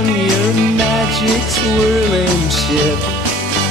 upon your magic swirling ship.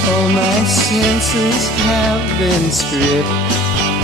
All my senses have been stripped,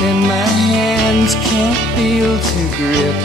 and my hands can't feel to grip,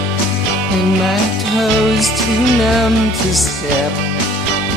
and my toes too numb to step.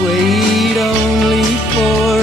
Wait only for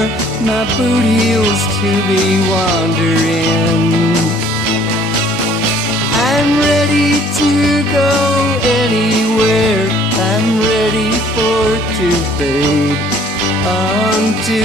my boot heels to be wandering.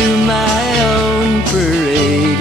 Onto my own parade.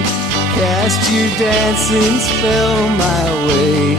Cast your dancing spell my way.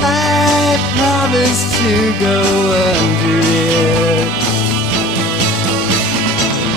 I promise to go under it.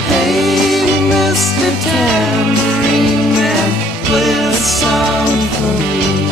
Hey, Mr. Tambourine Man, play a song for me.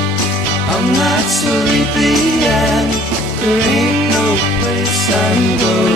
I'm not sleepy and there ain't no place I'm going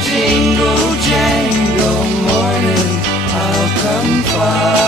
jingle jangle morning, I'll come far.